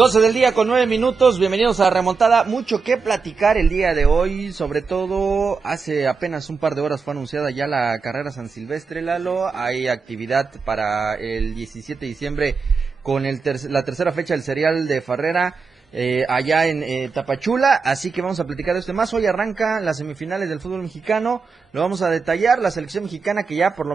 12 del día con 9 minutos, bienvenidos a Remontada. Mucho que platicar el día de hoy, sobre todo hace apenas un par de horas fue anunciada ya la carrera San Silvestre Lalo. Hay actividad para el 17 de diciembre con el la tercera fecha del serial de Farrera eh, allá en eh, Tapachula. Así que vamos a platicar de esto más. Hoy arranca las semifinales del fútbol mexicano. Lo vamos a detallar. La selección mexicana que ya por lo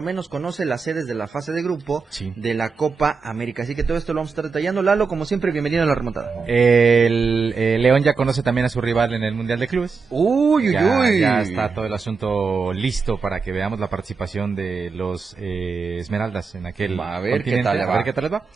menos conoce las sedes de la fase de grupo de la Copa América. Así que todo esto lo vamos a estar detallando. Lalo, como siempre, bienvenido a la remontada. El, León ya conoce también a su rival en el Mundial de Clubes. Uy, uy, ya, uy. Ya está todo el asunto listo para que veamos la participación de los eh, Esmeraldas en aquel. a ver qué tal A ver qué tal les va.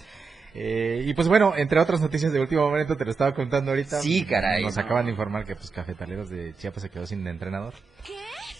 Eh, y pues bueno, entre otras noticias de último momento, te lo estaba contando ahorita. Sí, caray. Nos acaban de informar que pues Cafetaleros de Chiapas se quedó sin entrenador. ¿Qué?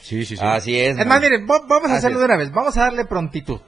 Sí, sí, sí. Así es. Es más, miren, vamos a hacerlo de una vez. Vamos a darle prontitud.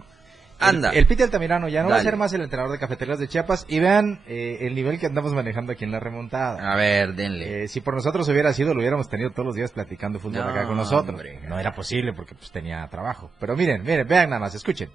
Anda. El, Piti Altamirano ya no va a ser más el entrenador de Cafetaleros de Chiapas. Y vean eh, el nivel que andamos manejando aquí en la remontada. A ver, denle. Eh, si por nosotros hubiera sido, lo hubiéramos tenido todos los días platicando fútbol acá con nosotros. no era posible porque pues tenía trabajo. Pero miren, miren, vean nada más, escuchen.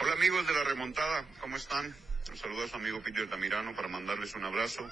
Hola amigos de la remontada, ¿cómo están? Un saludo a su amigo Peter Tamirano para mandarles un abrazo.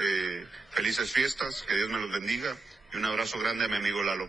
Eh, felices fiestas, que Dios me los bendiga. Y un abrazo grande a mi amigo Lalo.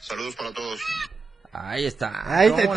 Saludos para todos. Ahí está.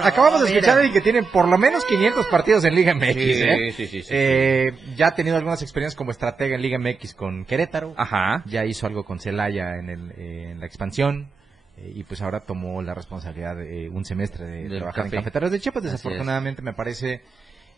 acabamos de escuchar que tiene por lo menos 500 partidos en Liga MX. ¿eh? Sí, sí, sí, eh, ya ha tenido algunas experiencias como estratega en Liga MX con Querétaro. Ajá. Ya hizo algo con Celaya en, el, en la expansión. Y pues ahora tomó la responsabilidad de un semestre de trabajar en Cafeteros de Chiapas. Desafortunadamente me parece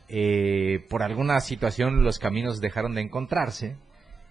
eh, por alguna situación los caminos dejaron de encontrarse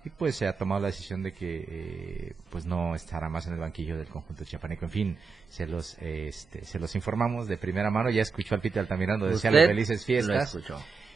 y pues se ha tomado la decisión de que eh, pues no estará más en el banquillo del conjunto chiapaneco. En fin, se los este, se los informamos de primera mano. Ya escuchó al Peter Altamirano desearle felices fiestas.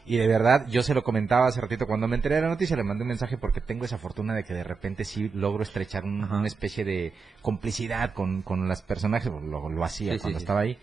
Y de verdad, yo se lo comentaba hace ratito cuando me enteré de la noticia, le mandé un mensaje porque tengo esa fortuna de que de repente sí logro estrechar una especie de complicidad con, con las personajes, lo, lo hacía cuando estaba ahí.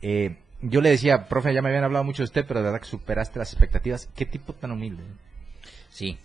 Eh, yo le decía, profe, ya me habían hablado mucho de usted, pero de verdad que superaste las expectativas. ¿Qué tipo tan humilde? Sí.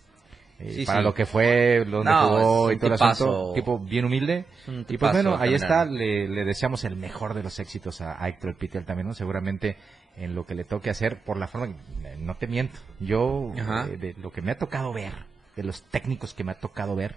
Eh, para lo que fue, donde jugó y todo el asunto, tipo bien humilde. Y pues bueno, ahí está, le, deseamos el mejor de los éxitos a, Héctor Pitel también, ¿no? Seguramente en lo que le toque hacer, por la forma, no te miento, yo, eh, de lo que me ha tocado ver, de los técnicos que me ha tocado ver,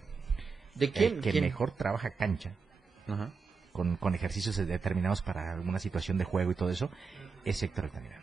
¿De quién, el que mejor trabaja cancha, Ajá con, con ejercicios determinados para alguna situación de juego y todo eso, es Héctor Altamirano.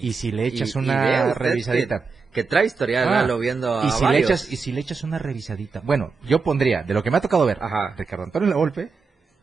Y si le echas una revisadita. Que, trae historial, ah, lo viendo y si le echas Y si le echas una revisadita. Bueno, yo pondría, de lo que me ha tocado ver, Ajá. Ricardo Antonio La golpe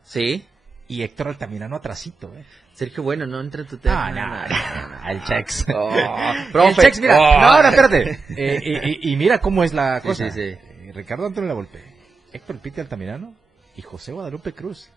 Sí. Y Héctor Altamirano atrasito, ¿eh? Sergio Bueno, no entra en tu tema. Ah, no, no, el Chex. Oh, el Chex, mira. Oh. No, no, espérate. Eh, y, mira cómo es la cosa. Sí, sí, eh, Ricardo Antonio La golpe Héctor Pite Altamirano y José Guadalupe Cruz.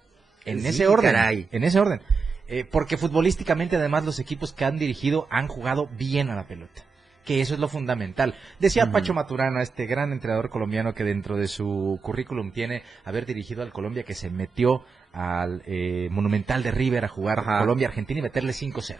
En ese orden. En ese orden. Eh, porque futbolísticamente además los equipos que han dirigido han jugado bien a la pelota. Que eso es lo fundamental. Decía Pacho Maturana, este gran entrenador colombiano que dentro de su currículum tiene haber dirigido al Colombia que se metió al eh, Monumental de River a jugar a Colombia-Argentina y meterle 5-0.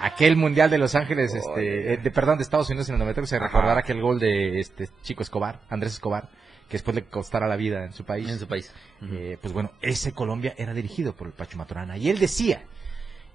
Aquel mundial de Los Ángeles, este, eh, de, perdón, de Estados Unidos en el 90 se recordará aquel gol de este chico Escobar, Andrés Escobar, que después le costara la vida en su país. En su país. Eh, pues bueno, ese Colombia era dirigido por el Pacho Maturana. Y él decía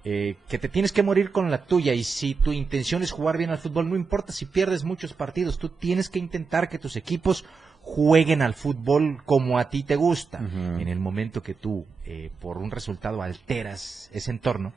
eh, que te tienes que morir con la tuya. Y si tu intención es jugar bien al fútbol, no importa si pierdes muchos partidos, tú tienes que intentar que tus equipos jueguen al fútbol como a ti te gusta. En el momento que tú, eh, por un resultado, alteras ese entorno,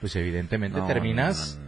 pues evidentemente terminas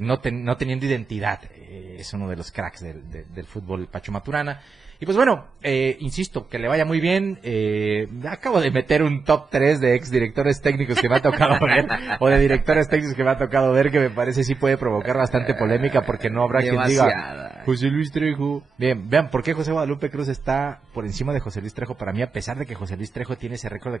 no, teniendo identidad. es uno de los cracks del, fútbol Pacho Maturana. Y pues bueno, eh, insisto, que le vaya muy bien. Eh, acabo de meter un top 3 de ex directores técnicos que me ha tocado ver, o de directores técnicos que me ha tocado ver, que me parece sí puede provocar bastante polémica, porque no habrá quien diga José Luis Trejo. Bien, vean, ¿por qué José Guadalupe Cruz está por encima de José Luis Trejo? Para mí, a pesar de que José Luis Trejo tiene ese récord de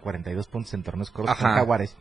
42 puntos en torneos cortos con Jaguares,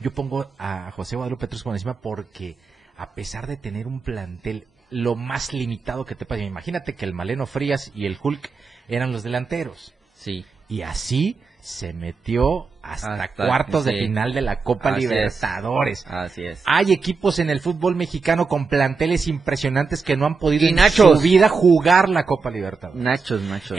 yo pongo a José Guadalupe Cruz por encima porque, a pesar de tener un plantel lo más limitado que te pasa. Imagínate que el Maleno Frías y el Hulk eran los delanteros. Sí. Y así se metió hasta, Hasta- cuartos de final de la Copa Así es. Libertadores. Así es. Hay equipos en el fútbol mexicano con planteles impresionantes que no han podido Y en Nachos. su vida jugar la Copa Libertadores. Nachos, nachos.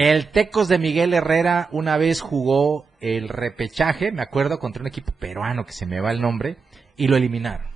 El Tecos de Miguel Herrera una vez jugó el repechaje, me acuerdo, contra un equipo peruano que se me va el nombre, y lo eliminaron.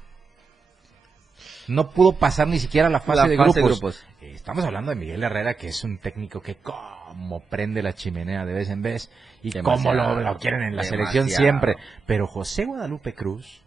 No pudo pasar ni siquiera la fase, La de, fase de grupos. Eh, Estamos hablando de Miguel Herrera, que es un técnico que como prende la chimenea de vez en vez y cómo lo, quieren en la Demasiado. selección siempre. Pero José Guadalupe Cruz,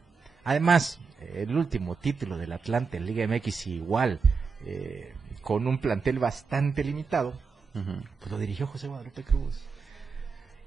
además, eh, el último título del Atlante en Liga MX igual, eh, con un plantel bastante limitado, pues lo dirigió José Guadalupe Cruz.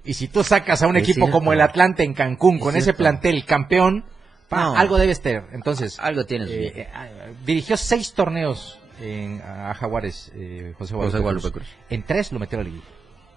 Y si tú sacas a un Es equipo cierto. como el Atlante en Cancún Es con ese plantel campeón, pa, No. algo debe estar. Entonces, Algo tienes. eh, eh, ah, dirigió seis torneos en, a Jaguares, eh, José Guadalupe, José Guadalupe Cruz. Cruz. En tres lo metió a la liguilla.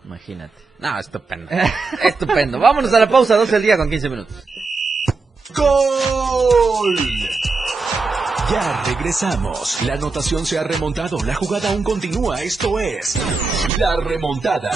Imagínate. No, estupendo. estupendo. Vámonos a la pausa, 12 del día con 15 minutos. ¡Gol! Ya regresamos. La anotación se ha remontado. La jugada aún continúa. Esto es La Remontada.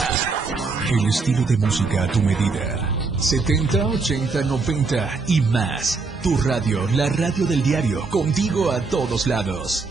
El estilo de música a tu medida. 70, 80, 90 y más. Tu radio, la radio del diario. Contigo a todos lados.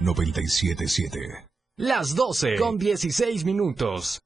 977. Las 12 con 16 minutos.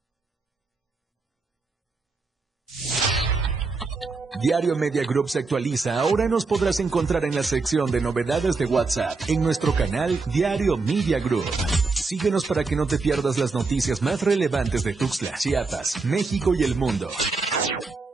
Diario Media Group se actualiza. Ahora nos podrás encontrar en la sección de novedades de WhatsApp en nuestro canal Diario Media Group. Síguenos para que no te pierdas las noticias más relevantes de Tuxtla, Chiapas, México y el mundo.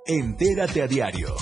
Entérate a diario.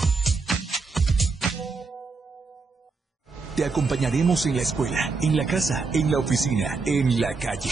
Te acompañaremos en la escuela, en la casa, en la oficina, en la calle.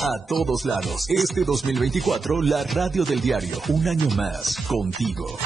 A todos lados. Este 2024, la radio del diario. Un año más. Contigo.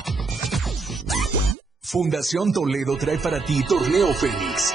Fundación Toledo trae para ti Torneo Fénix.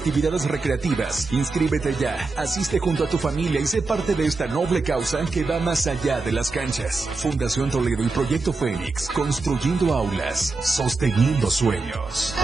actividades recreativas. Inscríbete ya, asiste junto a tu familia y sé parte de esta noble causa que va más allá de las canchas. Fundación Toledo y Proyecto Fénix, construyendo aulas, sosteniendo sueños.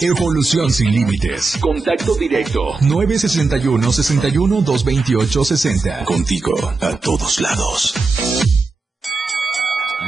Evolución sin límites. Contacto directo. 961 61 228 60. Contigo a todos lados.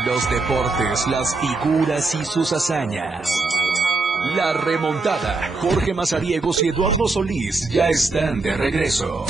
Los deportes, las figuras y sus hazañas. La remontada. Jorge Mazariegos y Eduardo Solís ya están de regreso.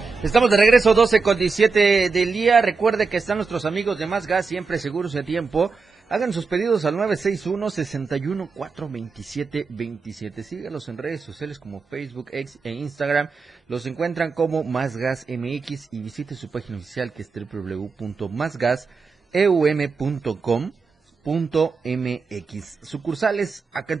Estamos de regreso, 12 con 17 del día. Recuerde que están nuestros amigos de Más Gas, siempre seguros y a tiempo. Hagan sus pedidos al 961-61-427-27. Sígalos en redes sociales como Facebook, X e Instagram. Los encuentran como Más Gas MX y visite su página oficial que es www.másgaseum.com.mx. Sucursales acá en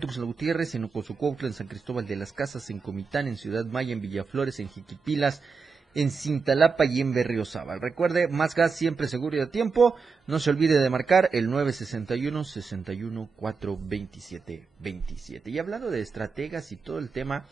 Tuxtla Gutiérrez, en Ocosucuautla, en San Cristóbal de las Casas, en Comitán, en Ciudad Maya, en Villaflores, en Jiquipilas, en Cintalapa y en Berriozábal. Recuerde, más gas siempre seguro y a tiempo. No se olvide de marcar el 961 61 427 27. Y hablando de estrategas y todo el tema,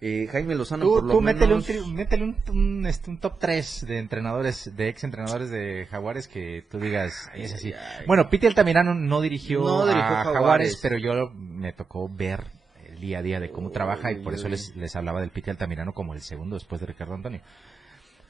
eh, Jaime Lozano Tú, por lo tú métele, menos... un, tri- métele un, un, este, un top 3 de entrenadores, de ex entrenadores de Jaguares que tú digas, "Ay, es así. Ay, ay. Bueno, Pete Altamirano no dirigió, No dirigió a Jaguares. Jaguares, pero yo me tocó ver el día a día de cómo trabaja y por eso les, les hablaba del Pete Altamirano como el segundo después de Ricardo Antonio.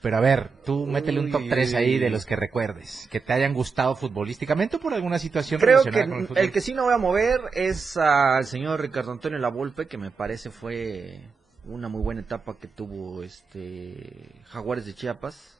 Pero a ver, tú métele un top Uy, 3 ahí de los que recuerdes, que te hayan gustado futbolísticamente o por alguna situación Creo que relacionada con el fútbol. el que sí no voy a mover es al señor Ricardo Antonio Lavolpe, que me parece fue una muy buena etapa que tuvo este Jaguares de Chiapas.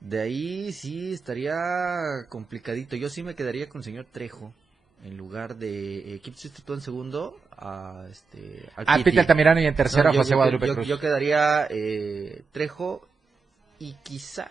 De ahí sí estaría complicadito. Yo sí me quedaría con el señor Trejo en lugar de eh, ¿quién pusiste tú en segundo? A este al Ah, Piti. Altamirano y en tercero No, yo- José yo- Guadalupe yo- Cruz. Yo quedaría eh, Trejo y quizá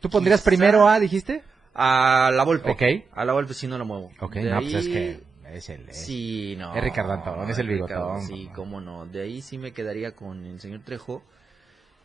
¿Tú pondrías Quizá- primero a, dijiste? a la Volpe. Ok. A la Volpe sí no lo muevo. Ok, De no, pues es ahí- que es el... es- Sí, no. Es Ricardo Antón, es el bigotón, Sí, cómo no. De ahí sí me quedaría con el señor Trejo.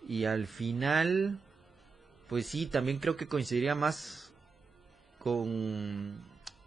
Y al final, pues sí, también creo que coincidiría más con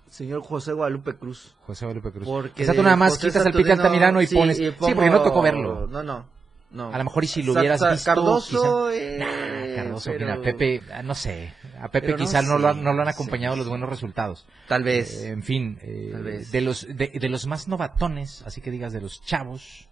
señor José Guadalupe Cruz. José Guadalupe Cruz. Porque Quizá tú nada más José quitas el pique Saturnino, Altamirano y sí, pones... y Sí, porque no tocó verlo. No, no, no. A lo mejor y si lo hubieras Sa- visto... Cardoso, quizá- eh, Nah, Cardoso, pero- mira, Pepe, ah, no sé. A Pepe no quizá no, lo, han- no lo han acompañado sé. los buenos resultados. Tal vez. Eh, en fin, eh, Tal vez. de los de, de los más novatones, así que digas de los chavos,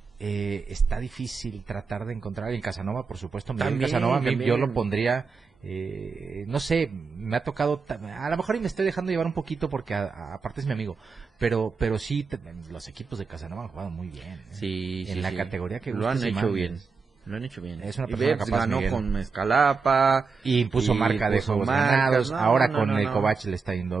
eh, está difícil tratar de encontrar en Casanova, por supuesto. Miguel También, Casanova, también. yo lo pondría, eh, no sé, me ha tocado, a lo mejor y me estoy dejando llevar un poquito porque aparte es mi amigo, pero pero sí, te- los equipos de Casanova han jugado muy bien. ¿eh? Sí, en sí, la sí. categoría que lo han hecho bien. Lo han hecho bien. Es una persona capaz, ganó Miguel. con Mezcalapa. Y impuso Y marca de puso juegos marcas, ganados. no, Ahora no, con el. Kovac le está yendo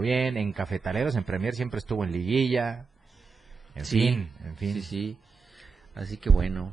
bien. En Cafetaleros, en Premier siempre estuvo en liguilla. En Sí, fin, en fin. Sí, sí. Así que bueno.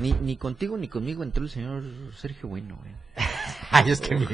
Ni, ni contigo ni conmigo entró el señor Sergio Bueno. Ay, es que mi,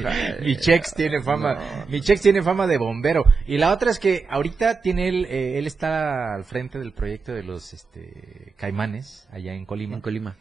mi Chex tiene fama, No, mi Chex tiene fama de bombero. Y la otra es que ahorita tiene él, eh, él está al frente del proyecto de los este, Caimanes, allá en Colima. En Colima.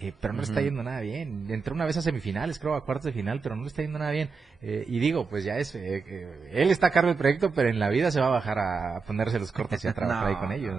Eh, pero no le está yendo nada bien. Entró una vez a semifinales, creo, a cuartos de final, pero no le está yendo nada bien. Eh, y digo, pues ya es, eh, eh, él está a cargo del proyecto, pero en la vida se va a bajar a ponerse los cortos y a trabajar No. ahí con ellos.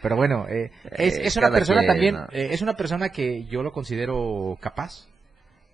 Pero bueno, eh, es, es una persona quien, también, ¿no? eh, es una persona que yo lo considero capaz,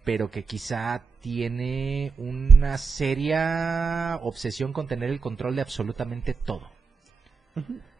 pero que quizá tiene una seria obsesión con tener el control de absolutamente todo.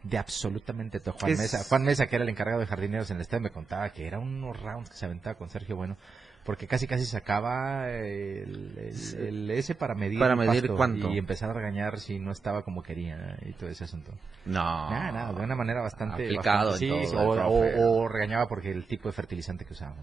De absolutamente todo. Juan Es- Mesa, Juan Mesa, que era el encargado de jardineros en el estadio, me contaba que era unos rounds que se aventaba con Sergio Bueno, porque casi casi sacaba el, el- el ese para medir, Para medir cuánto. y empezar a regañar si no estaba como quería y todo ese asunto. No. Nada, nada, de una manera bastante... Aplicado bastante- en sí, todo, o, el o- profe. o regañaba porque el tipo de fertilizante que usaban.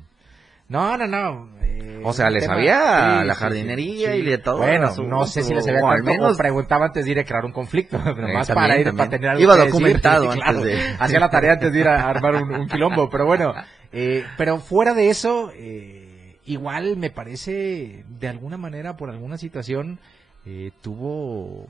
No, no, no. eh, O sea, le sabía sí, la jardinería sí, y de todo Bueno, no sé si le sabía o al menos- preguntaba antes de ir a crear un conflicto, nomás también, para ir, también. para tener algo Iba que documentado antes de- Hacía la tarea antes de ir a armar un, un quilombo, pero bueno. eh, pero fuera de eso, eh, igual me parece, de alguna manera, por alguna situación, eh, tuvo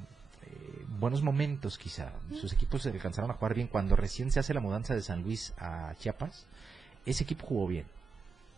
eh, buenos momentos quizá. Sus equipos se alcanzaron a jugar bien. Cuando recién se hace la mudanza de San Luis a Chiapas, ese equipo jugó bien.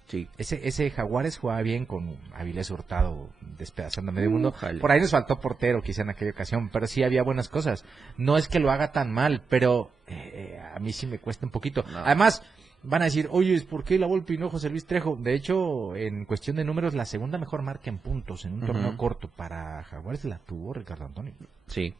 Sí. Ese, ese Jaguares jugaba bien con Avilés Hurtado despedazando a medio mundo. Por ahí nos faltó portero quizá en aquella ocasión, pero sí había buenas cosas. No es que lo haga tan mal, pero eh, a mí sí me cuesta un poquito. No. Además, van a decir, oye, ¿por qué la Volpe y no José Luis Trejo? De hecho, en cuestión de números, la segunda mejor marca en puntos en un torneo corto para Jaguares la tuvo Ricardo Antonio. Sí.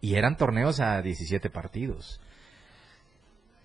Y eran torneos a 17 partidos.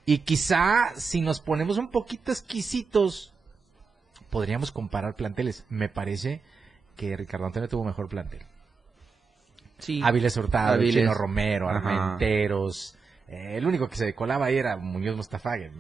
Y quizá si nos ponemos un poquito exquisitos, podríamos comparar planteles. Me parece que Ricardo Antonio tuvo mejor plantel. Sí. Áviles Hurtado. Chino Romero. Armenteros. eh, el único que se colaba ahí era Muñoz Mustafa. que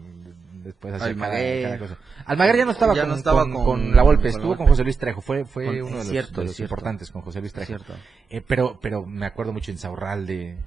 Después hacía cada, cosa. Almaguer ya no estaba, Ya con, no estaba con- con- con la Volpe, la estuvo Volpe. con José Luis Trejo. Fue, fue uno de los, cierto, de los importantes con José Luis Trejo. Eh, pero, pero me acuerdo mucho en Saurralde.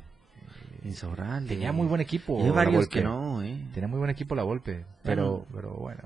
Insaurralde. Tenía muy buen equipo. Hay la varios que no, eh. Tenía muy buen equipo la Volpe, pero, pero bueno.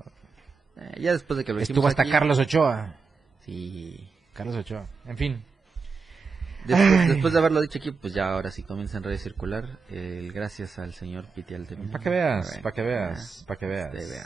Eh, Ya después de que lo Estuvo hasta aquí- Carlos Ochoa. Sí. Carlos Ochoa. En fin. Después, después de haberlo dicho aquí, pues ya ahora sí comienza en red circular. El gracias al señor Piti Altemir. Para que veas, Bueno, para que veas, para que veas. vea.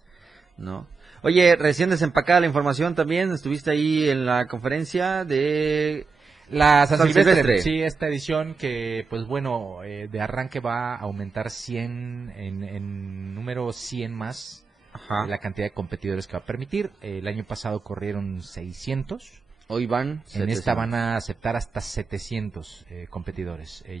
No. Oye, recién desempacada la información también. Estuviste ahí en la conferencia de La San, San Silvestre, Silvestre. sí, esta edición que, pues bueno, eh, de arranque va a aumentar 100, en, en número 100 más, Ajá. la cantidad de competidores que va a permitir. El año pasado corrieron 600. Hoy van. En esta 700. van a aceptar hasta 700 eh, competidores. Eh,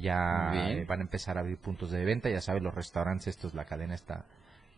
ya eh, van a empezar a abrir puntos de venta. Ya saben, los restaurantes, estos, la cadena está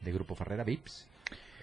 de Grupo Ferrera, Vips.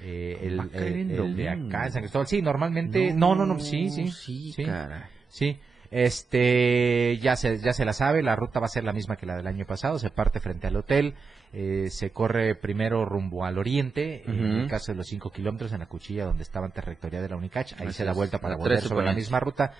Eh, el, el- en el de acá en San Cristóbal. Sí, normalmente. No, no, no, sí, sí. Sí, sí. caray. Sí, este ya se ya se la sabe, la ruta va a ser la misma que la del año pasado, se parte frente al hotel, eh, se corre primero rumbo al oriente, en el caso de los 5 kilómetros en la cuchilla donde estaba antes rectoría de la Unicach, ahí Así se da vuelta para volver sobre la misma ruta,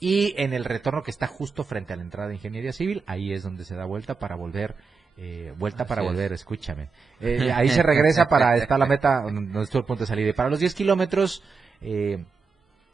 y en el retorno que está justo frente a la entrada de Ingeniería Civil, ahí es donde se da vuelta para volver eh, vuelta Así para es. volver, escúchame. Eh, ahí se regresa para, está la meta, donde estuvo el punto de salida. Y para los 10 kilómetros, Eh,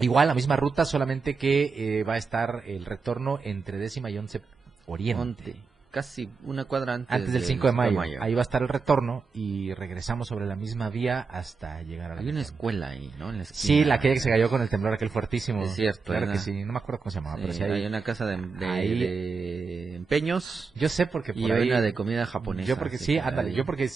igual la misma ruta, solamente que eh, va a estar el retorno entre décima y once oriente. Onte. Casi una cuadra antes, Antes del 5 de mayo. Ahí va a estar el retorno y regresamos sobre la misma vía hasta llegar a la Hay una escuela ahí, ¿no? En la Sí, la aquella que se cayó con el temblor aquel fuertísimo. Es cierto, Claro que sí, no me acuerdo cómo se llamaba, pero Sí, hay- hay una casa de, de- Ahí- de empeños Yo sé porque por y ahí... hay una de comida japonesa. Yo porque sí, ándale, ahí- yo porque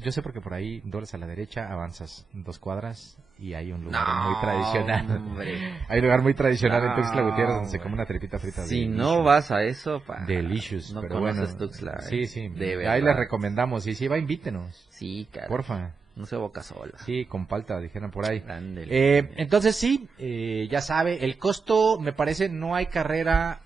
yo sé porque por ahí doblas a la derecha, avanzas dos cuadras y hay un lugar No, muy tradicional. hombre. hay un lugar muy tradicional en Tuxtla Gutiérrez donde se come una tripita frita. Si delicious. no vas a eso, pa, Delicious, no pero bueno. Tuxtla. eh. Sí, sí. De ahí les recomendamos. Y si va, invítenos. Sí, cara. Porfa. No se boca sola. Sí, con palta, dijeran por ahí. Eh, entonces sí, eh, ya sabe, el costo, me parece, no hay carrera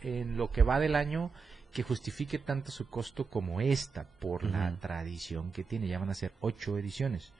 en lo que va del año que justifique tanto su costo como esta, por la tradición que tiene. Ya van a ser ocho ediciones.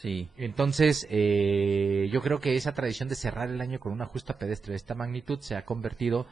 Sí. Entonces, eh, yo creo que esa tradición de cerrar el año con una justa pedestre de esta magnitud se ha convertido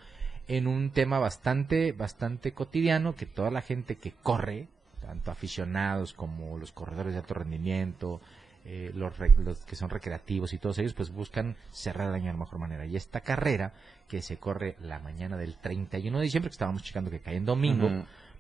en un tema bastante, bastante cotidiano que toda la gente que corre, tanto aficionados como los corredores de alto rendimiento, eh, los, re- los que son recreativos y todos ellos, pues buscan cerrar el año de la mejor manera. Y esta carrera que se corre la mañana del 31 de diciembre, que estábamos checando que cae en domingo.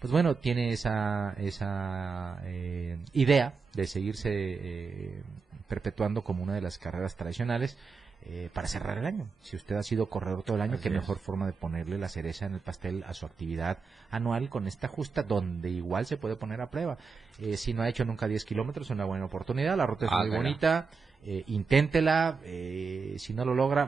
Pues bueno, tiene esa, esa eh, idea de seguirse eh, perpetuando como una de las carreras tradicionales eh, para cerrar el año. Si usted ha sido corredor todo el año, Así qué es. mejor forma de ponerle la cereza en el pastel a su actividad anual con esta justa, donde igual se puede poner a prueba. Eh, si no ha hecho nunca 10 kilómetros, es una buena oportunidad, la ruta es muy bonita. eh, inténtela, eh, si no lo logra,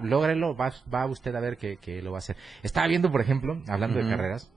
lógrelo, va, va usted a ver que, que lo va a hacer. Estaba viendo, por ejemplo, hablando de carreras,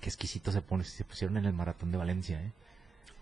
qué exquisito se pone, se pusieron en el maratón de Valencia, ¿eh?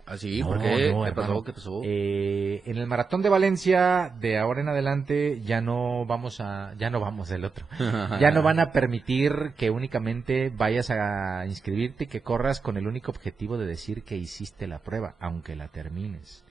¿Ah, sí? No, ¿Por qué? no, ¿Qué pasó? ¿Qué pasó? Eh, en el maratón de Valencia, de ahora en adelante, ya no vamos a, ya no vamos el otro. Ya no van a permitir que únicamente vayas a inscribirte y que corras con el único objetivo de decir que hiciste la prueba, aunque la termines.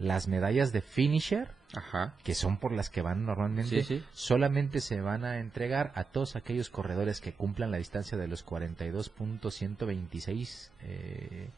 Las medallas de finisher, Ajá. que son por las que van normalmente, Sí, sí. solamente se van a entregar a todos aquellos corredores que cumplan la distancia de los 42.126 eh,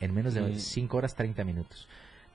en menos de Mm. 5 horas 30 minutos.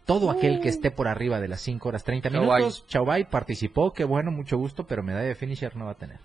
Todo aquel que esté por arriba de las 5 horas 30 Chau, minutos, chau bye, participó, qué bueno, mucho gusto, pero medalla de finisher no va a tener.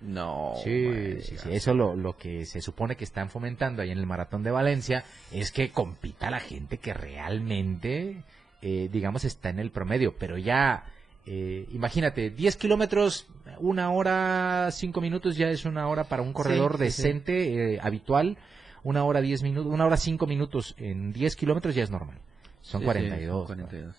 No. Sí, sí, sí, eso lo, lo que se supone que están fomentando ahí en el maratón de Valencia es que compita la gente que realmente, eh, digamos, está en el promedio, pero ya, eh, imagínate, 10 kilómetros, una hora, 5 minutos ya es una hora para un corredor sí, sí. decente, eh, habitual, una hora 10 minutos, una hora 5 minutos en 10 kilómetros ya es normal, son Sí, sí, 42. son ¿no? 42.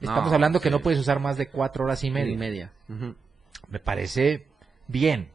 Estamos No, hablando que no puedes usar más de 4 horas y media Y media. Ujú. me parece bien.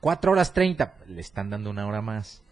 Cuatro horas treinta, le están dando una hora más.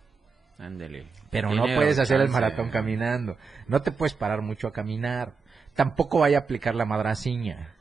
Ándele. Pero no puedes hacer el maratón caminando. No te puedes parar mucho a caminar. Tampoco vaya a aplicar la madraciña,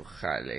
Ojalá.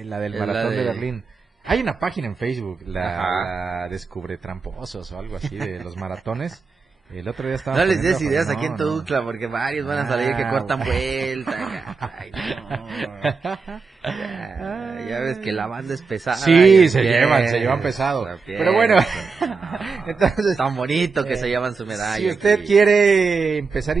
la del la maratón de... de- Berlín. Hay una página en Facebook, la Descubre Tramposos o algo así de los maratones. El otro día estaba No les des ideas no, aquí en no. Tuxtla, porque varios van a salir que Ah, cortan vuelta. Ay, no. Ya, ya ves que la banda es pesada. Sí, se llevan, se llevan pesado. Pero bueno, No. entonces Tan bonito que Eh, se llevan su medalla. Si usted aquí. quiere empezar a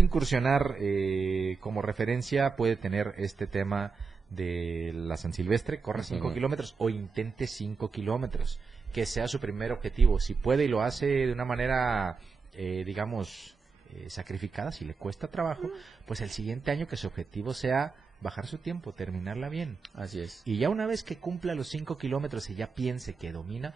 incursionar eh, como referencia, puede tener este tema de la San Silvestre, corra 5 Ujú. kilómetros o intente 5 kilómetros, que sea su primer objetivo. Si puede y lo hace de una manera, eh, digamos, eh, sacrificada, si le cuesta trabajo, pues el siguiente año que su objetivo sea bajar su tiempo, terminarla bien. Así es. Y ya una vez que cumpla los 5 kilómetros y ya piense que domina,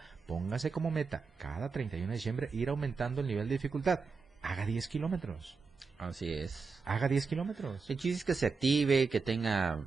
póngase como meta cada 31 de diciembre ir aumentando el nivel de dificultad. Haga 10 kilómetros. Así es. Haga 10 kilómetros. El chiste es que se active, que tenga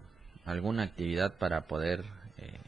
alguna actividad para poder eh,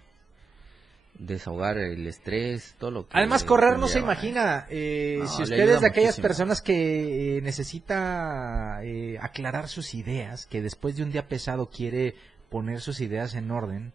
desahogar el estrés, todo lo que. Además, correr no se conlleva. imagina. eh, No, si usted es de aquellas muchísimo. personas que eh, necesita eh, aclarar sus ideas, que después de un día pesado quiere poner sus ideas en orden,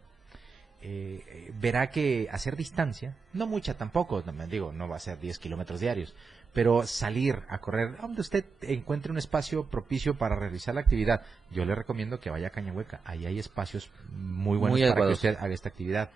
eh, eh, verá que hacer distancia, no mucha tampoco, digo, no va a ser 10 kilómetros diarios, pero salir a correr, donde usted encuentre un espacio propicio para realizar la actividad, yo le recomiendo que vaya a Cañahueca, ahí hay espacios muy buenos Muy para que usted haga esta actividad.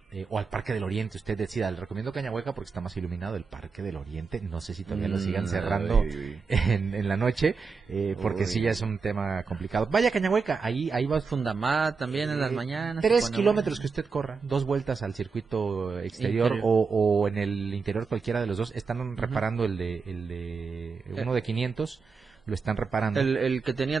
Eh, o al Parque del Oriente, usted decida, le recomiendo Cañahueca porque está más iluminado el Parque del Oriente, no sé si todavía lo sigan Mm, cerrando en, en la noche, eh, porque sí Uy. ya es un tema complicado. Vaya a Cañahueca, ahí, ahí va Fundamá también en las eh, mañanas. Tres kilómetros que usted corra, dos vueltas al circuito exterior o en el interior cualquiera de los dos. Están reparando el de, el de uno de 500, lo están reparando. El, el que tenía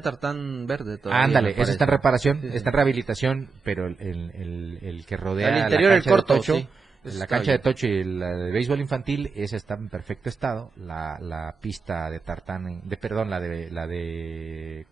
tartán verde todavía. Ándale, eso está en reparación, Sí, sí. está en rehabilitación, pero el, el, el- que rodea El la interior, el de corto, Tocho, sí. Eso la está cancha bien. de Tocho y la de béisbol infantil, esa está en perfecto estado. La, la pista de tartán, de perdón, la de la de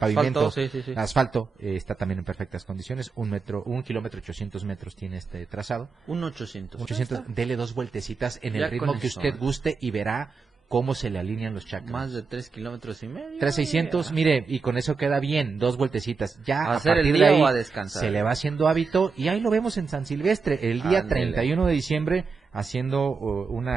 pavimento, Asfalto, sí, sí, sí. asfalto, eh, está también en perfectas condiciones. Un metro, un kilómetro ochocientos metros tiene este trazado. Un 800. 800, dele dos vueltecitas en el ritmo que eso, usted ¿eh? guste y verá cómo se le alinean los chakras. Más de 3 kilómetros y medio. 3600, mire, y con eso queda bien, dos vueltecitas. Ya ¿A a, hacer el partir día de ahí o a descansar? se le va haciendo hábito y ahí lo vemos en San Silvestre, el día Ándele. 31 de diciembre haciendo uh, una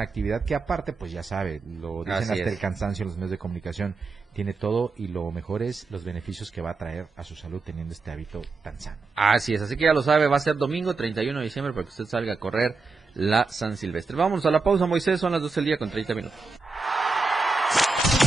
actividad que aparte, pues ya sabe, lo dicen Así hasta es. el cansancio en los medios de comunicación, tiene todo y lo mejor es los beneficios que va a traer a su salud teniendo este hábito tan sano. Así es, así que ya lo sabe, va a ser domingo 31 de diciembre para que usted salga a correr la San Silvestre. Vámonos a la pausa, Moisés, son las 12 del día con 30 minutos.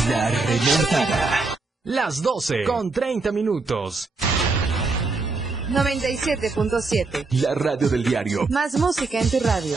La remontada. Las 12 con 30 minutos. 97.7. La radio del diario. Más música en tu radio.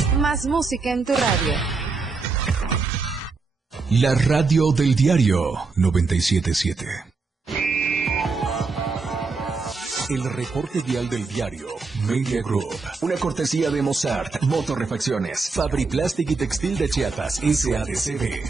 Más música en tu radio. La radio del diario 977. El reporte vial del diario Media Group. Una cortesía de Mozart, Motorrefacciones, Fabri Plastic y Textil de Chiapas, SADCB.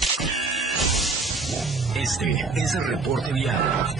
Este es el reporte vial.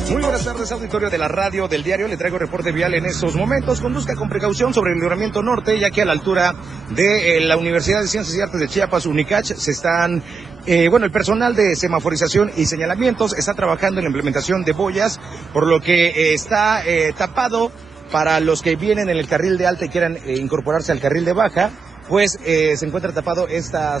Muy buenas tardes, auditorio de la radio del diario. Le traigo reporte vial en estos momentos. Conduzca con precaución sobre el libramiento norte, ya que a la altura de eh, la Universidad de Ciencias y Artes de Chiapas, UNICACH, se están, eh, bueno, el personal de semaforización y señalamientos está trabajando en la implementación de boyas, por lo que eh, está eh, tapado para los que vienen en el carril de alta y quieran incorporarse al carril de baja pues eh, se encuentra tapado esta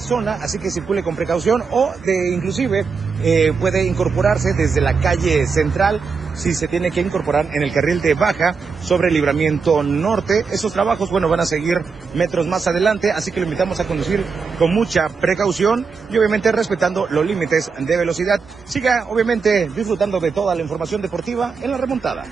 zona, así que circule con precaución o de inclusive eh, puede incorporarse desde la calle central si se tiene que incorporar en el carril de baja sobre el libramiento norte. Esos trabajos, bueno, van a seguir metros más adelante, así que lo invitamos a conducir con mucha precaución y obviamente respetando los límites de velocidad. Siga obviamente disfrutando de toda la información deportiva en la remontada.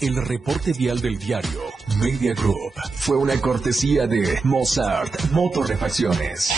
El reporte vial del diario Media Group fue una cortesía de Mozart Motorrefacciones.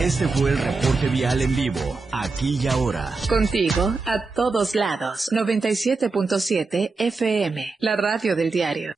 Este fue el reporte vial en vivo, aquí y ahora. Contigo a todos lados. 97.7 FM, la radio del diario.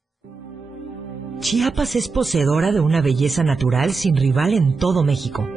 Chiapas es poseedora de una belleza natural sin rival en todo México.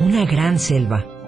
Una gran selva,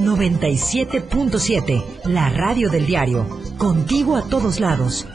97.7, la radio del diario. Contigo a todos lados.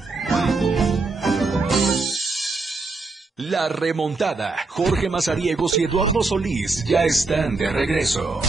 La remontada. Jorge Mazariegos y Eduardo Solís ya están de regreso.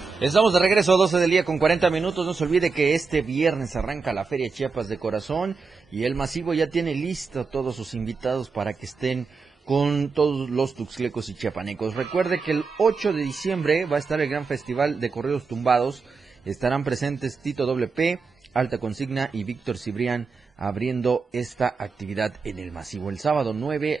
Estamos de regreso, 12 del día con 40 minutos. No se olvide que este viernes arranca la Feria Chiapas de Corazón y el Masivo ya tiene listo a todos sus invitados para que estén con todos los tuxlecos y chiapanecos. Recuerde que el 8 de diciembre va a estar el gran festival de correos tumbados. Estarán presentes Tito WP, Alta Consigna y Víctor Cibrián abriendo esta actividad en el masivo. El sábado 9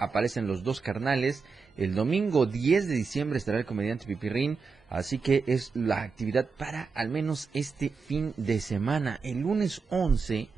aparecen los dos carnales. El domingo 10 de diciembre estará el comediante Pipirrín. Así que es la actividad para al menos este fin de semana. El lunes 11,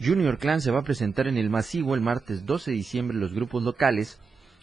Junior Clan se va a presentar en el masivo. El martes 12 de diciembre los grupos locales.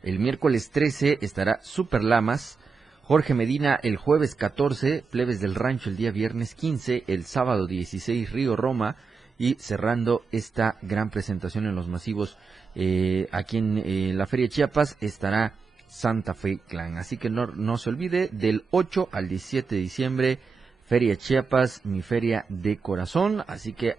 El miércoles 13 estará Super Lamas. Jorge Medina el jueves 14, Plebes del Rancho el día viernes 15, el sábado 16 Río Roma y cerrando esta gran presentación en los masivos eh, aquí en eh, la Feria Chiapas estará Santa Fe Clan. Así que no, no se olvide del 8 al 17 de diciembre Feria Chiapas, mi feria de corazón. Así que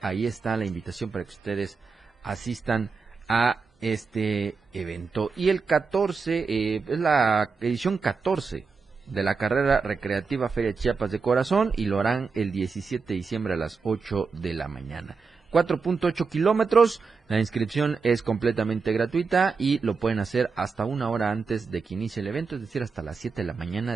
ahí está la invitación para que ustedes asistan a este evento. Y el 14 eh, es la edición 14 de la carrera recreativa Feria Chiapas de Corazón y lo harán el 17 de diciembre a las 8 de la mañana. 4.8 kilómetros, la inscripción es completamente gratuita y lo pueden hacer hasta una hora antes de que inicie el evento, es decir, hasta las 7 de la mañana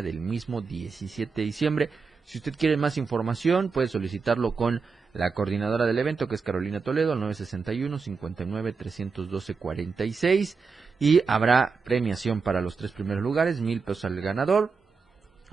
del mismo 17 de diciembre. Si usted quiere más información, puede solicitarlo con la coordinadora del evento, que es Carolina Toledo, al 961 59 312 46 y habrá premiación para los tres primeros lugares, mil pesos al ganador,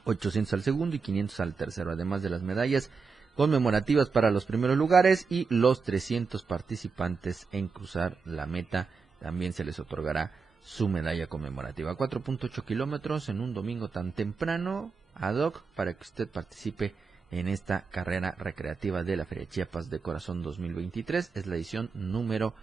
800 al segundo y 500 al tercero, además de las medallas conmemorativas para los primeros lugares y los 300 participantes en cruzar la meta también se les otorgará su medalla conmemorativa. 4.8 kilómetros en un domingo tan temprano, ad hoc, para que usted participe en esta carrera recreativa de la Feria Chiapas de Corazón 2023. Es la edición número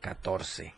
14.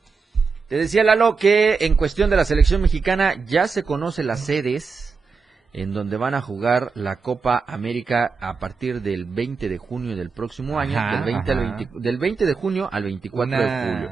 Te decía Lalo que en cuestión de la selección mexicana ya se conoce las sedes en donde van a jugar la Copa América a partir del 20 de junio del próximo año, del, 20 al del 20 de junio al 24 de julio.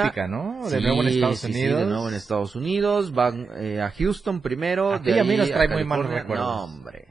Atípica, ¿no? De nuevo en Estados Unidos. de nuevo en Estados Unidos. Van eh, a Houston primero. de a mí nos trae muy malos recuerdos. No, hombre.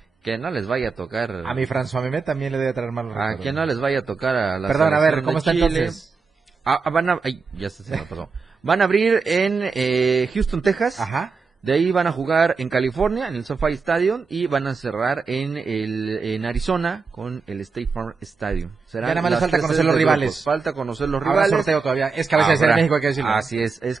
Que no les vaya a tocar. A mi François Memé también le debe traer malos recuerdos. A que no les vaya a tocar a la Perdón, a ver, ¿cómo está entonces? Ah, ah, van a, ay, ya se me pasó. Van a abrir en eh, Houston, Texas. Ajá. De ahí van a jugar en California, en el SoFi Stadium, y van a cerrar en el en Arizona con el State Farm Stadium. Será ya nada más les falta conocer los rivales. Falta conocer los rivales. sorteo todavía. Es cabeza de serie México, hay que decirlo. Así es, es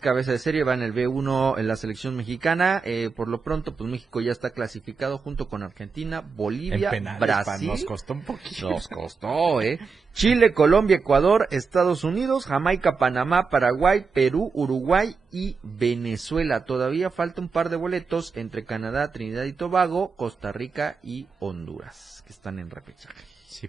cabeza de serie. Va en el B1 en la selección mexicana. Eh, por lo pronto, pues México ya está clasificado junto con Argentina, Bolivia, Brasil. Nos costó un poquito. Nos costó, ¿eh? Chile, Colombia, Ecuador, Estados Unidos, Jamaica, Panamá, Paraguay, Perú, Uruguay y Venezuela. Todavía falta un par de boletos entre Canadá, Trinidad y Tobago, Costa Rica y Honduras, que están en repechaje. Sí,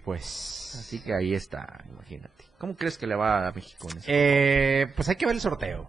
pues. Así que ahí está, imagínate. ¿Cómo crees que le va a México en eh, Pues hay que ver el sorteo.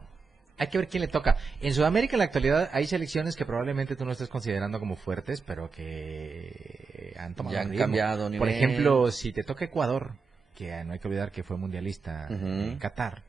Hay que ver quién le toca. En Sudamérica en la actualidad hay selecciones que probablemente tú no estés considerando como fuertes, pero que han tomado ya han cambiado Por ejemplo, si te toca Ecuador, que no hay que olvidar que fue mundialista en Qatar,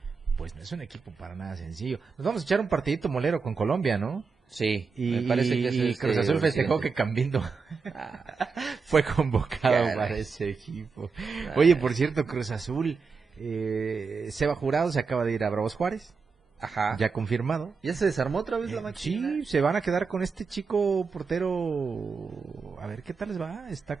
pues no es un equipo para nada sencillo. Nos vamos a echar un partidito molero con Colombia, ¿no? Sí, y, me parece que y Cruz este Azul festejó que Cambindo fue convocado para ese equipo. Oye, por cierto, Cruz Azul, eh, Seba Jurado se acaba de ir a Bravos Juárez. Ajá. Ya confirmado. ¿Ya se desarmó otra vez la eh, máquina? Sí, se van a quedar con este chico portero. A ver qué tal les va. Está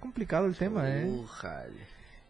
complicado el tema, ¿eh?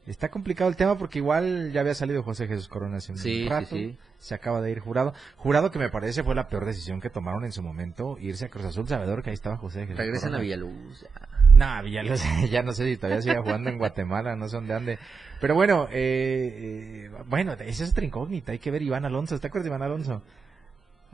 Está complicado el tema porque igual ya había salido José Jesús Corona hace un sí, rato. Sí, sí. Se acaba de ir jurado. Jurado que me parece fue la peor decisión que tomaron en su momento, irse a Cruz Azul, sabedor que ahí estaba José Jesús Regresen a Villaluz. Ya. No, Villaluz, ya no sé si todavía sigue jugando en Guatemala, no sé dónde ande. Pero bueno, eh, eh, bueno, esa es otra incógnita. Hay que ver Iván Alonso. ¿Te acuerdas de Iván Alonso?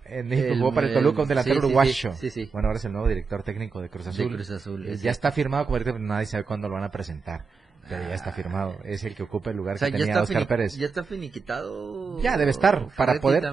En México jugó para el Toluca, un delantero uruguayo. Sí, sí, Bueno, ahora es el nuevo director técnico de Cruz Azul. Cruz Azul ya está firmado como director, pero nadie sabe cuándo lo van a presentar. Pero ya está firmado. Es el que ocupa el lugar que tenía Oscar Pérez. Ya está finiquitado. Ya debe estar para poder.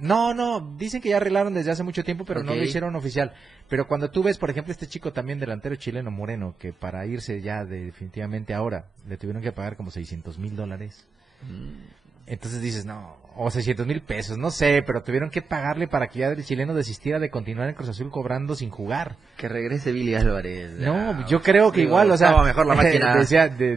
No, no, dicen que ya arreglaron desde hace mucho tiempo, pero no lo hicieron oficial. Pero cuando tú ves, por ejemplo, este chico también delantero chileno Moreno, que para irse ya definitivamente ahora le tuvieron que pagar como 600 mil dólares. Mm. Entonces dices, no, o 600 mil pesos, no sé, pero tuvieron que pagarle para que ya el chileno desistiera de continuar en Cruz Azul cobrando sin jugar. Que regrese Billy Álvarez. No, yo creo que Digo, igual, o sea, estaba mejor la máquina. decía, de-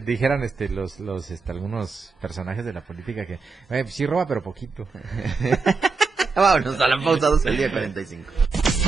dijeran este, los, los, este, algunos personajes de la política que, eh, sí roba, pero poquito. Vámonos a la pausa 12 el día 45.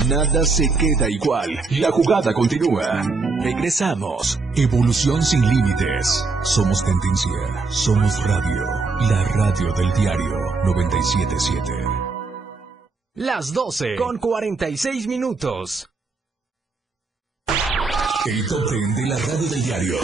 Nada se queda igual. La jugada continúa. Regresamos. Evolución sin límites. Somos tendencia. Somos radio. La radio del diario 977. Las 12 con 46 minutos. El top de la radio del diario.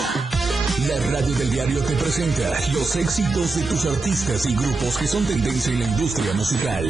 La radio del diario te presenta los éxitos de tus artistas y grupos que son tendencia en la industria musical.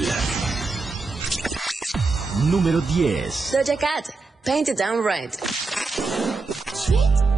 Número 10. Doja Cat, Paint It Down Red.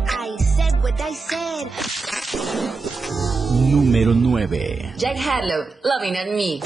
I said what I said. Número 9. Jack Harlow, Loving at Me.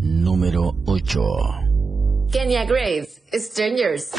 Número 8. Kenya Graves, Strangers.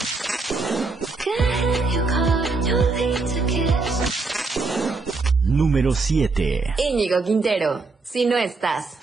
Número 7. Íñigo Quintero, Si no estás.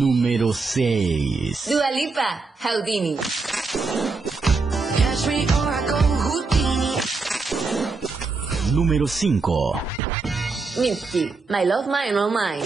Número 6. Dua Lipa, Houdini. Número 5. Mitski, My Love, Mine, All Mine.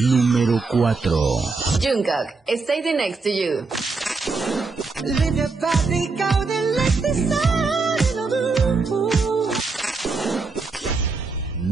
Número 4. Jungkook, Stay the Next to You.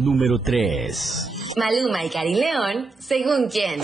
Número 3. Maluma y Karin León, Según quién.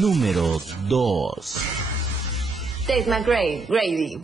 Número 2. Tate McRae, Grady.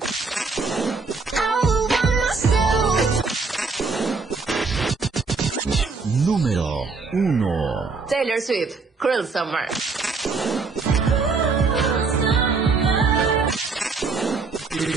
Número 1. Taylor Swift, Cruel Summer.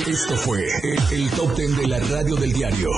Esto fue el, top ten de la radio del diario.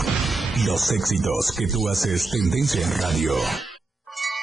Los éxitos que tú haces tendencia en radio.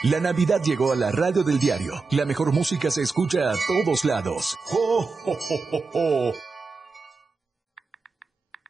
La Navidad llegó a la radio del diario. La mejor música se escucha a todos lados. ¡Jo, jo, jo, jo, jo!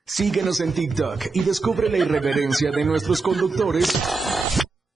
Síguenos en TikTok y descubre la irreverencia de nuestros conductores.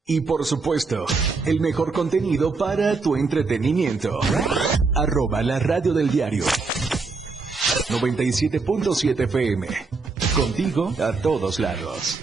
Y por supuesto, el mejor contenido para tu entretenimiento. Arroba la radio del diario. 97.7 FM. Contigo a todos lados.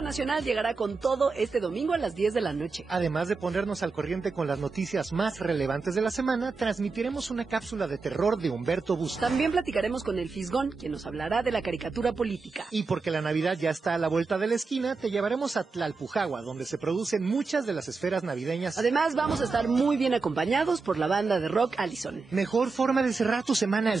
Nacional llegará con todo este domingo a las 10 de la noche. Además de ponernos al corriente con las noticias más relevantes de la semana, transmitiremos una cápsula de terror de Humberto Busto. También platicaremos con el Fisgón, quien nos hablará de la caricatura política. Y porque la Navidad ya está a la vuelta de la esquina, te llevaremos a Tlalpujagua, donde se producen muchas de las esferas navideñas. Además, vamos a estar muy bien acompañados por la banda de rock Allison. Mejor forma de cerrar tu semana al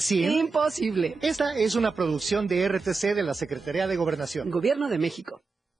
100. Imposible. Esta es una producción de RTC de la Secretaría de Gobernación. Gobierno de México.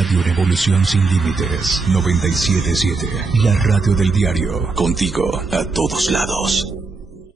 Radio Revolución Sin Límites 977. La radio del diario. Contigo a todos lados.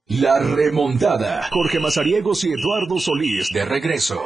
La remontada. Jorge Mazariegos y Eduardo Solís de regreso.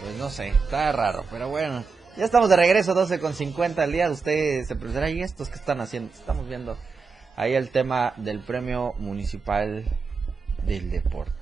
Pues no sé, está raro, pero bueno. Ya estamos de regreso, 12 con 50 al día. Usted se preguntará, ¿y estos qué están haciendo? Estamos viendo ahí el tema del premio municipal del deporte.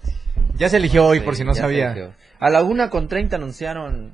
Ya se eligió hoy, Sí, por si no sabía. A la una con 30 anunciaron.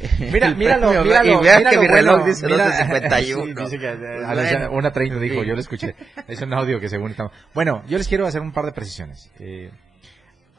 Mira, míralo, premio, míralo, Y vean que míralo, mi reloj bueno, dice mira- 12.51. Sí, a bueno. una treinta dijo, Sí. yo lo escuché. Es un audio que según estamos. Bueno, yo les quiero hacer un par de precisiones. Eh,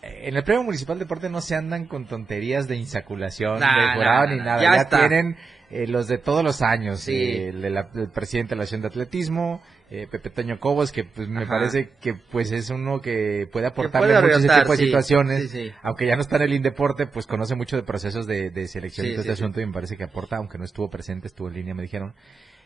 En el premio municipal de deporte no se andan con tonterías de insaculación, Nah, de jurado nah, ni nada. ya tienen eh, los de todos los años. Sí. eh, el, de la- el presidente de la Asociación de Atletismo, eh, Pepe Toño Cobos, que pues me Ajá. parece que pues es uno que puede aportarle mucho ese tipo de sí, situaciones. sí. Aunque ya no está en el INDEPORTE, pues conoce mucho de procesos de, de selección y todo este asunto y me parece que aporta, aunque no estuvo presente, estuvo en línea, me dijeron.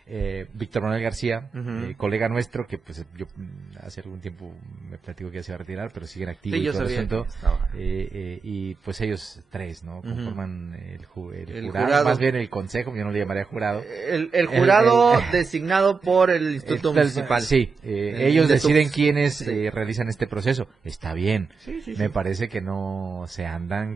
Eh, Víctor Manuel García, eh, colega nuestro, que pues yo mm, hace algún tiempo me platico que ya se va a retirar, pero siguen activos Sí, y yo todo el asunto. Eh, eh, y pues ellos tres, ¿no? Conforman el, ju- el El jurado, jurado. más bien el consejo, yo no le llamaría jurado. El, el jurado designado por el Instituto Municipal. Sí, El- ellos de deciden quiénes Sí. realizan este proceso. Está bien. Sí, sí, Me parece que no se andan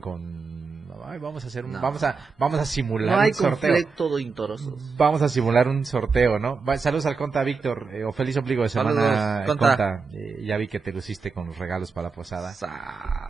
con "Ay, vamos a hacer un, No. vamos a vamos a simular No hay un sorteo. conflicto de intorosos. Vamos a simular un sorteo, ¿no? Va- saludos al Conta Víctor, eh, o feliz ombligo de semana, Saludos, eh, Conta. Conta. Eh, ya vi que te luciste con los regalos para la posada.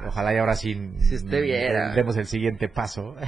Ojalá y ahora sí Si usted viera. demos el siguiente paso.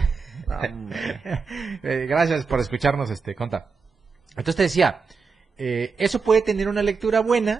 Eh, gracias por escucharnos, este Conta. Entonces te decía, eso puede tener una lectura buena,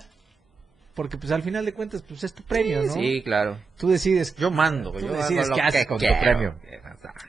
porque pues al final de cuentas pues es tu premio, ¿no? Sí, claro. Tú decides. Yo mando, Tú yo decides qué haces con quiero. tu premio.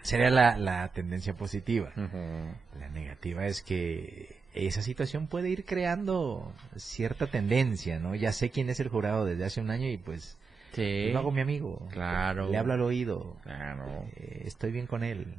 Sería la, la tendencia positiva. La negativa es que esa situación puede ir creando cierta tendencia, ¿no? Ya sé quién es el jurado desde hace un año y pues Sí. lo hago mi amigo. Claro. Le hablo al oído. Claro. Eh, estoy bien con él.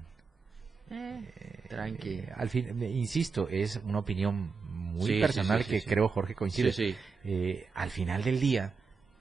Tranqui. Eh, al fin, insisto, es una opinión muy Sí, personal sí, que creo Jorge coincide. Sí, sí. Eh, al final del día,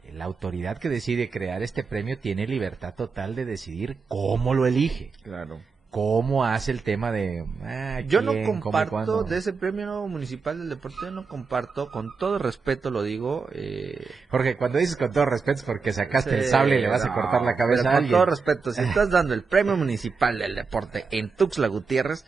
eh, la autoridad que decide crear este premio tiene libertad total de decidir cómo lo elige. Claro. Cómo hace el tema de... ah, Yo no quién, comparto de ese premio municipal del deporte, yo no comparto, con todo respeto lo digo. Eh, Jorge, cuando dices con todo respeto es porque sacaste el sable y le vas a cortar la cabeza a con alguien. todo respeto, si estás dando el premio municipal del deporte en Tuxtla Gutiérrez,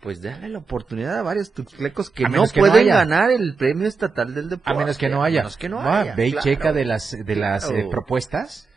pues dale la oportunidad a varios tuxtlecos que no que pueden ganar el premio estatal del deporte. A menos que no haya. A menos que no haya, Ve y claro, checa de las, de las eh, propuestas.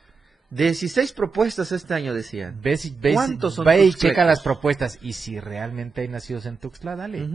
16 propuestas este año decían. Ve, ¿Cuántos son ve y checa las propuestas. Y si realmente hay nacidos en Tuxtla, dale.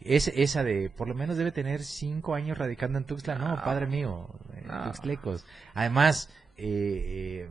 Es, esa de, por lo menos debe tener cinco años radicando en Tuxtla. No, No. padre mío, No. tuxtlecos. Además, eh, eh,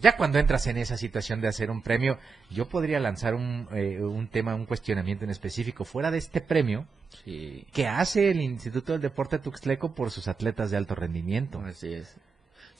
ya cuando entras en esa situación de hacer un premio, yo podría lanzar un, eh, un tema, un cuestionamiento en específico. Fuera de este premio, Sí, que hace el Instituto del Deporte Tuxtleco por sus atletas de alto rendimiento. así es.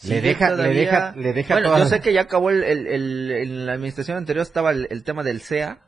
Le deja- le deja- le deja Bueno, todas- yo sé que ya acabó el, el- el- en la administración anterior estaba el, el tema del CEA.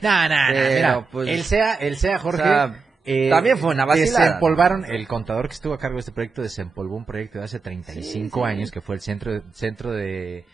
No, no, no, mira, pues, el SEA, el SEA, Jorge, o sea, eh, también fue una vacilada, Desempolvaron, el contador que estuvo a cargo de este proyecto desempolvó un proyecto de hace 35 Sí, sí. años que fue el centro de, centro de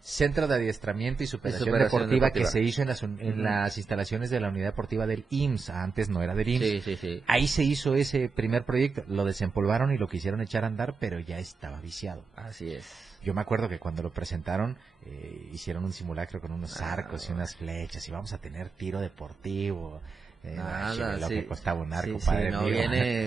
Centro de Adiestramiento y Superación, superación deportiva, deportiva. que se hizo en las, en las instalaciones de la unidad deportiva del IMSS. Antes no era del IMSS. Sí, sí, sí. Ahí se hizo ese primer proyecto. Lo desempolvaron y lo quisieron echar a andar, pero ya estaba viciado. Así es. Yo me acuerdo que cuando lo presentaron, eh, hicieron un simulacro con unos arcos y unas flechas y vamos a tener tiro deportivo. Eh, Nada, lo sí. que costaba un arco, Sí, sí, padre no mío. viene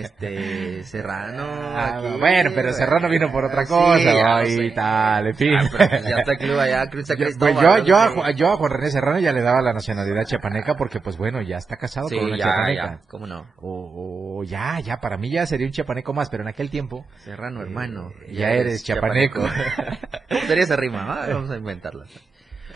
este Serrano. Ah, aquí, bueno, pero Serrano vino por otra Sí, cosa, ya y tal, en fin. Ah, pero pues ya está el club allá, Cruz Yo, Cristóbal, pues yo, yo, a, ¿no? Yo a Juan René Serrano ya le daba la nacionalidad chiapaneca porque, pues bueno, ya está casado Sí, con una ya, chiapaneca. ya, cómo no. O, o ya, ya, para mí ya sería un chiapaneco más, pero en aquel tiempo... Serrano, eh, hermano. ya eres chiapaneco. ¿Cómo sería esa rima? Ah, Vamos a inventarla.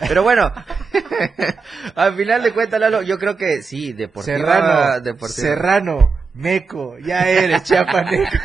Pero bueno, al final de cuentas, Lalo, yo creo que sí, deportiva. Serrano, deportiva. Serrano, Meco, ya eres chiapaneco.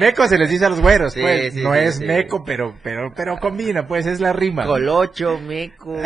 Meco se les dice a los güeros, Sí, pues, sí, no sí, es meco, pero, pero, pero combina, pues, es la rima. Colocho, Meco,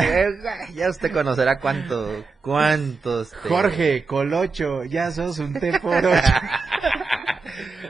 ya usted conocerá cuánto, cuántos. te- Jorge, Colocho, ya sos un T por ocho.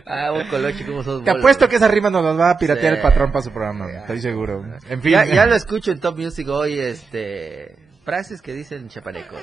Ah, un Colocho, ¿cómo sos? Te apuesto que esa rima nos las va a piratear Sí. el patrón para su programa, estoy seguro. En fin. Ya, ya lo escucho en Top Music hoy, este, frases que dicen chapanecos.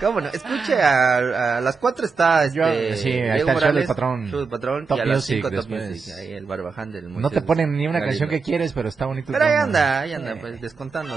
¿Cómo no? Escuche, a, a las 4 está este, Yo- sí, ahí está el show Morales, del patrón. show del patrón, Top y a las Music 5 Top. Music, ahí el barbaján del No te ponen ni una canción que quieres, pero está bonito. Pero ahí anda, ahí anda, pues descontando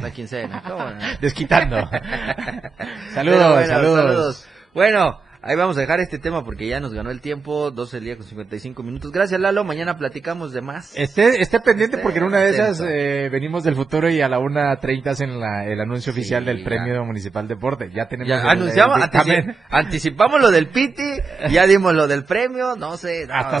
la, quincena. ¿Cómo no? Desquitando. Saludos, bueno, saludos. Bueno, Ahí vamos a dejar este tema porque ya nos ganó el tiempo, 12 del día con 55 minutos. Gracias Lalo, mañana platicamos de más. Esté, esté pendiente Esté porque en una de esas eh, venimos del futuro y a la 1.30 hacen la, el anuncio Sí, oficial del ya. Premio Municipal Deporte. Ya tenemos Ya el- anunciamos, el anticipamos lo del Piti, ya dimos lo del premio, no sé. no, Hasta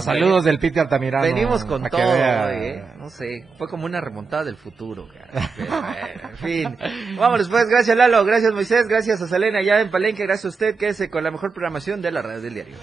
saludos del Peter Altamirano. Venimos con que todo, vea. ¿eh? No sé, fue como una remontada del futuro. cara. Pero, bueno, en fin. Vámonos pues, gracias Lalo, gracias Moisés, gracias a Selena allá en Palenque, gracias a usted, quédese con la mejor programación de la radio del diario.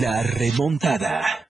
La remontada.